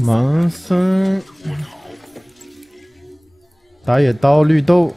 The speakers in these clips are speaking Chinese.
盲僧打野刀绿豆，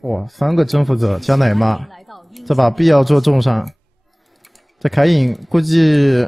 哇，三个征服者加奶妈，这把必要做重伤。这凯隐估计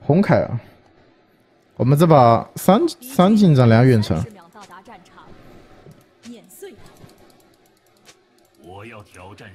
红凯啊，我们这把三三进展两远程。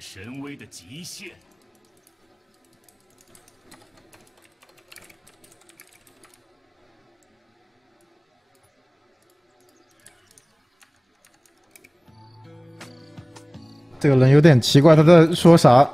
神威的极限。这个人有点奇怪，他在说啥？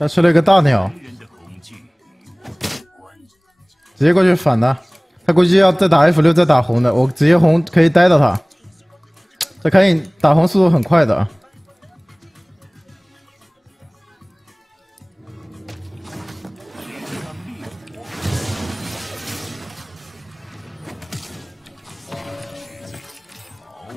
他吃了一个大鸟，直接过去反他。他估计要再打 F 六再打红的，我直接红可以逮到他。这可以打红速度很快的啊！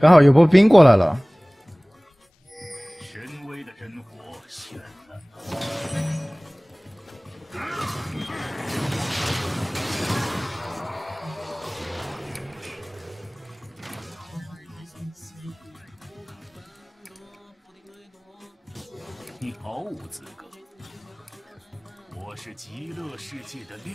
刚好有波兵过来了。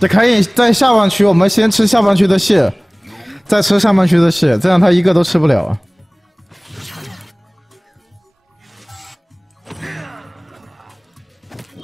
这可以在下半区，我们先吃下半区的蟹，再吃上半区的蟹，这样他一个都吃不了啊。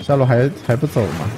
下路还还不走吗？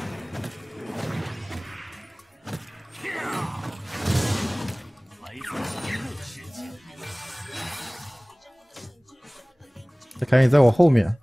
这可以在我后面。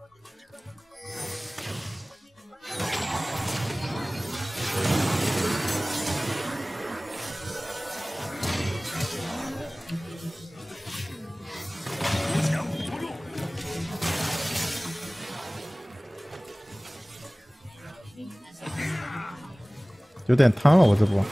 有点贪了，我这波。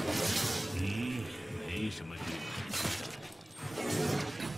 没什么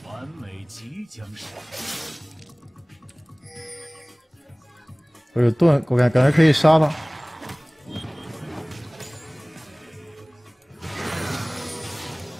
完美即将上。我有盾，我感感觉可以杀他。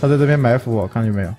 他在这边埋伏我，看见没有？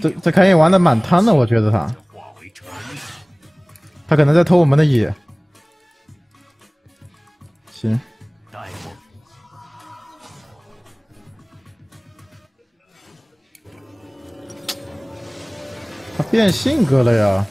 这这开眼玩的蛮贪的，我觉得他。他可能在偷我们的野。行，他变性格了呀！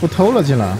不偷了进来。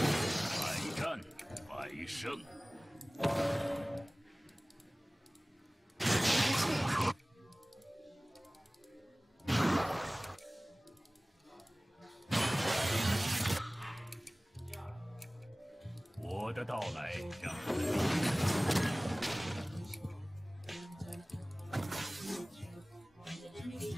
的到来。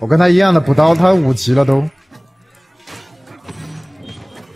我跟他一样的补刀，他五级了都。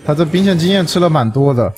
他这兵线经验吃了蛮多的。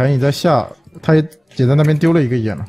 凯隐在下，他也也在那边丢了一个眼了。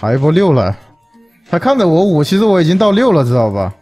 卡一波六了，他看着我五，其实我已经到六了，知道吧？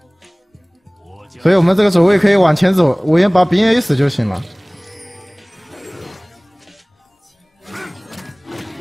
所以我们这个走位可以往前走，我先把兵 A 死就行了。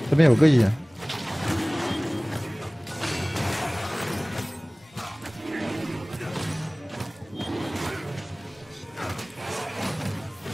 这边有个眼，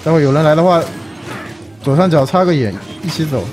待会有人来的话，左上角插个眼，一起走。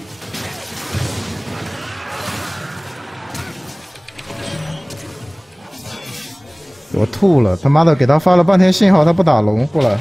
我吐了，他妈的给他发了半天信号，他不打龙过来，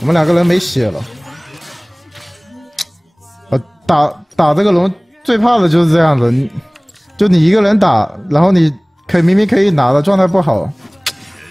我们两个人没血了。呃，打打这个龙最怕的就是这样子，就你一个人打，然后你可以明明可以拿的状态不好，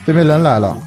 对面人来了，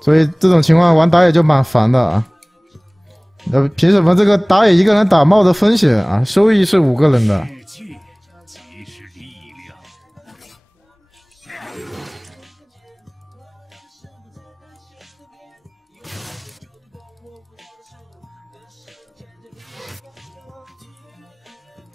所以这种情况玩打野就蛮烦的啊。呃，凭什么这个打野一个人打冒着风险啊？收益是五个人的。世界即是力量。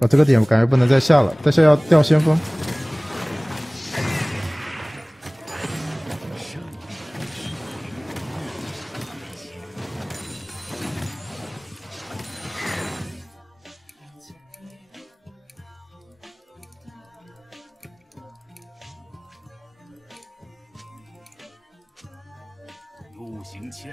啊，这个点我感觉不能再下了，再下要掉先锋。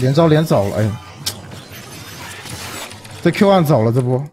连招连早了，哎。呀，这 Q 按早了，这波。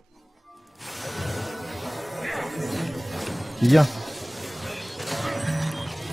一样，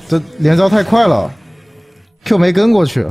这连招太快了，Q 没跟过去，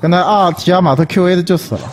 刚才 R 提亚马特 QA 的就死了，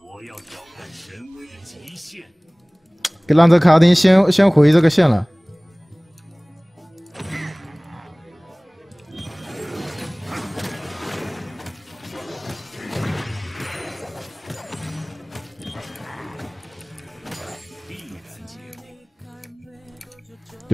我要挑战神威的极限。给让这卡丁先先回这个线了。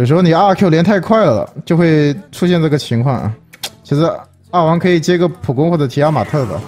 有时候你二 Q 连太快了，就会出现这个情况啊。其实二王可以接个普攻或者提亚马特的，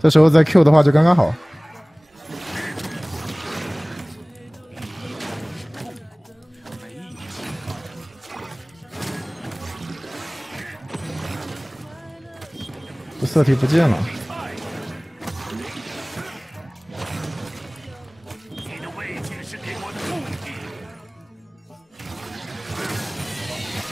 这时候再 Q 的话就刚刚好。这色体不见了，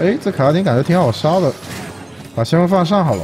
哎，这卡拉丁感觉挺好杀的，把先锋放上好了。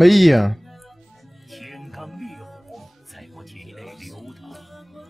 没眼，天罡烈火在我体内流淌，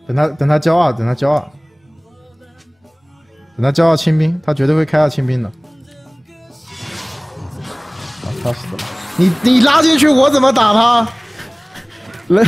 等他等他交二，等他交二，等他交二清兵，他绝对会开二清兵的。啊，他死了！你你拉进去，我怎么打他？人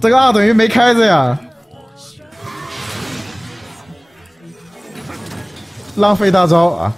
这个二等于没开着呀，浪费大招啊！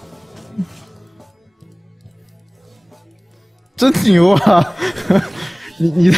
真牛啊！你 你。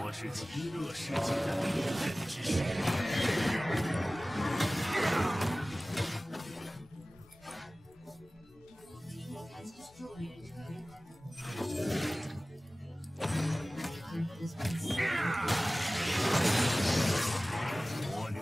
我是极乐世界的猎人之神。我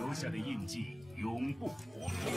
留下的印记永不磨灭。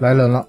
来人了，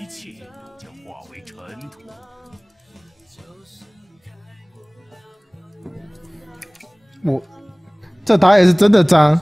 一切将化为尘土。我这打野是真的脏，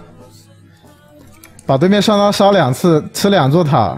把对面上单杀两次，吃两座塔，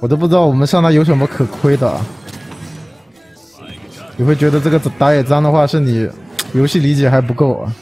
我都不知道我们上单有什么可亏的。你会觉得这个打野脏的话，是你游戏理解还不够啊。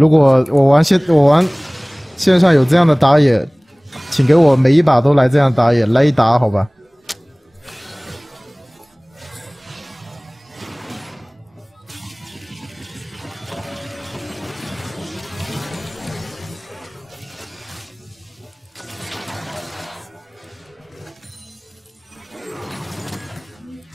如果我玩线我玩线上有这样的打野，请给我每一把都来这样打野，来一打好吧？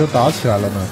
怎么又打起来了呢？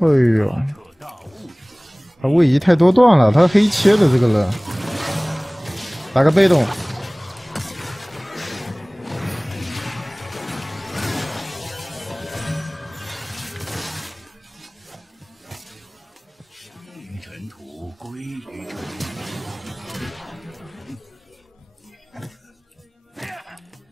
哎呦，他位移太多段了，他黑切的这个人，打个被动。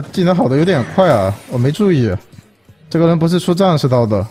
他技能好的有点快啊，我没注意。这个人不是出战士刀的，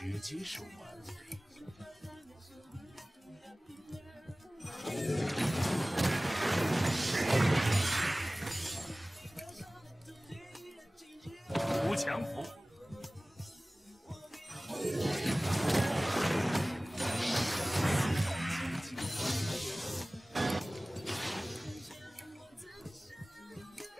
直接手完。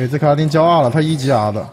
哎，这卡丁交二了，他一级 R 的。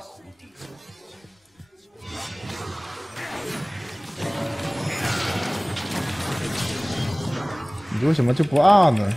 你为什么就不 R 呢？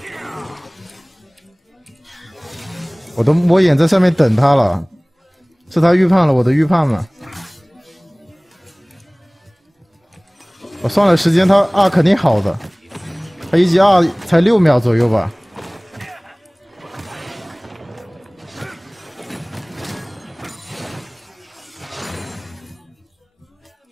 我都摸眼在上面等他了，是他预判了我的预判吗？我算了时间，他 R 肯定好的，他一级 R 才六秒左右吧。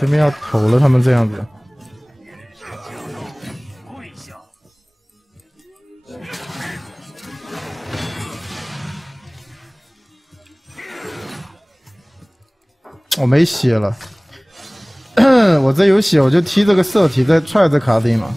对面要投了，他们这样子。我没血了，我这有血，我就踢这个色体，再踹这卡丁了。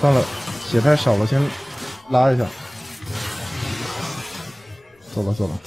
算了，血太少了，先拉一下。走吧走吧。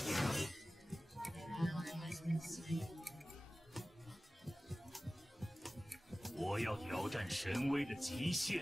我要挑战神威的极限。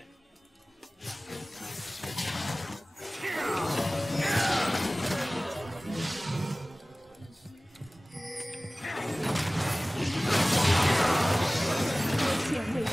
剑未到，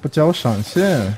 不交闪现，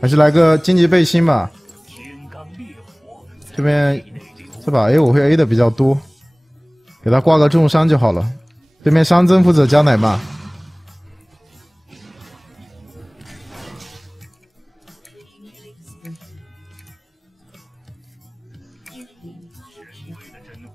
还是来个荆棘背心吧。这边这把 A 我会 A 的比较多，给他挂个重伤就好了。对面伤增负责加奶妈，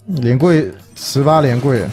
连跪十八连跪，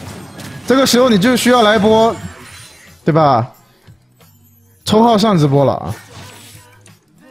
这个时候你就需要来波，对吧？抽号上直播了啊，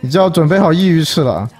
你就要准备好抑郁吃了啊。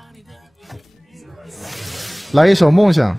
来一首梦想。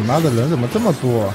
你妈的人怎么这么多、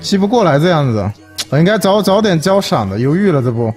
吸不过来这样子，我应该早早点交闪的，犹豫了这不。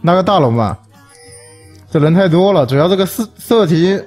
那个大龙吧，这人太多了，主要这个色色题，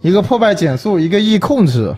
一个破败减速，一个 E 控制。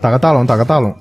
打个大龙，打个大龙。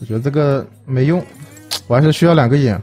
我觉得这个没用，我还是需要两个眼。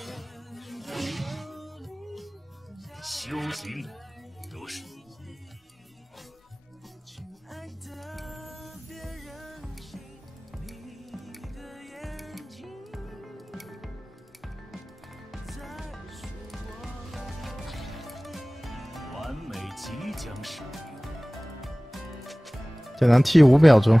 简单剃五秒钟，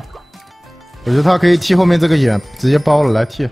我觉得他可以剃后面这个眼，直接包了来剃，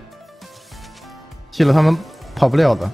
剃了他们跑不了的。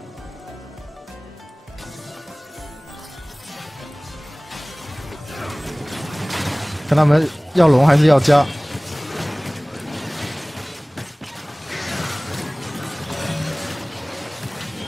看他们要龙还是要加？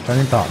赶紧打！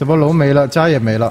这波龙没了，家也没了。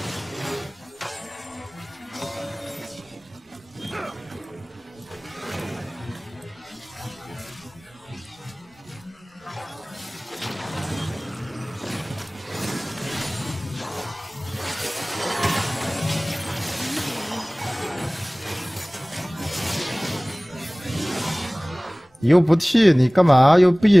你又不替，你干嘛又避？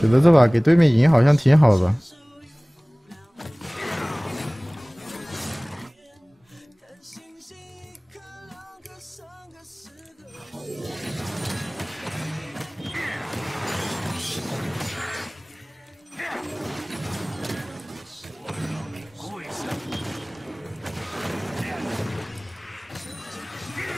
觉得这把给对面赢好像挺好的。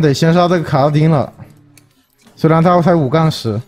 得先杀这个卡奥丁了，虽然他才五杠十，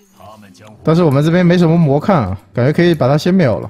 但是我们这边没什么魔抗啊，感觉可以把他先秒了。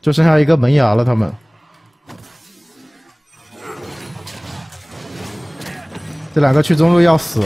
就剩下一个门牙了，他们。这两个去中路要死，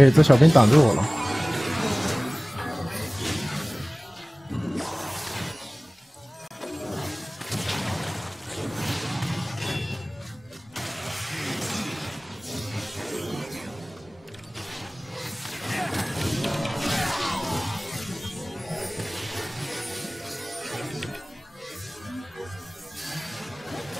哎，这小兵挡住我了。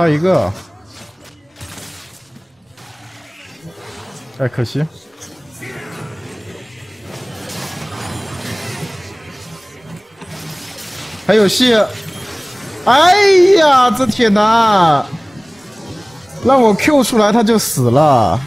差一个，哎，可惜。还有戏！哎呀，这铁男，让我 Q 出来他就死了。